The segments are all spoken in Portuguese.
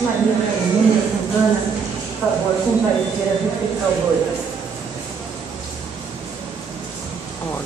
Maria Carolina Santana, por favor comparecer à Justiça 2. Ó,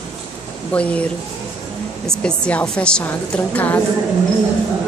banheiro especial fechado, trancado.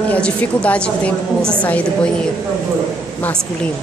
E a dificuldade que tem para o moço sair do banheiro masculino.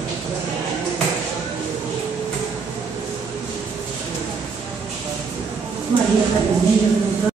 Maria Carolina Santana.